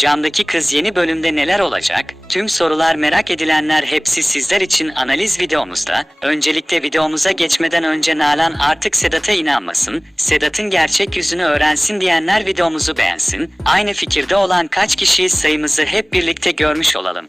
Camdaki Kız yeni bölümde neler olacak? Tüm sorular merak edilenler hepsi sizler için analiz videomuzda. Öncelikle videomuza geçmeden önce Nalan artık Sedat'a inanmasın, Sedat'ın gerçek yüzünü öğrensin diyenler videomuzu beğensin. Aynı fikirde olan kaç kişiyiz sayımızı hep birlikte görmüş olalım.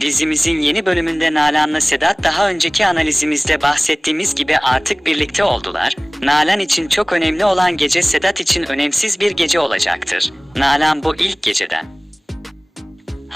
Dizimizin yeni bölümünde Nalan'la Sedat daha önceki analizimizde bahsettiğimiz gibi artık birlikte oldular. Nalan için çok önemli olan gece Sedat için önemsiz bir gece olacaktır. Nalan bu ilk geceden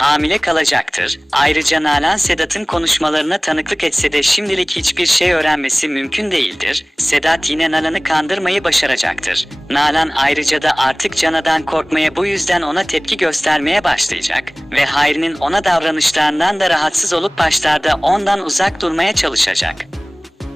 hamile kalacaktır. Ayrıca Nalan Sedat'ın konuşmalarına tanıklık etse de şimdilik hiçbir şey öğrenmesi mümkün değildir. Sedat yine Nalan'ı kandırmayı başaracaktır. Nalan ayrıca da artık Cana'dan korkmaya bu yüzden ona tepki göstermeye başlayacak ve Hayri'nin ona davranışlarından da rahatsız olup başlarda ondan uzak durmaya çalışacak.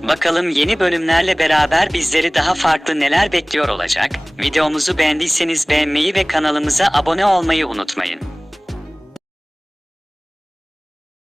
Bakalım yeni bölümlerle beraber bizleri daha farklı neler bekliyor olacak? Videomuzu beğendiyseniz beğenmeyi ve kanalımıza abone olmayı unutmayın.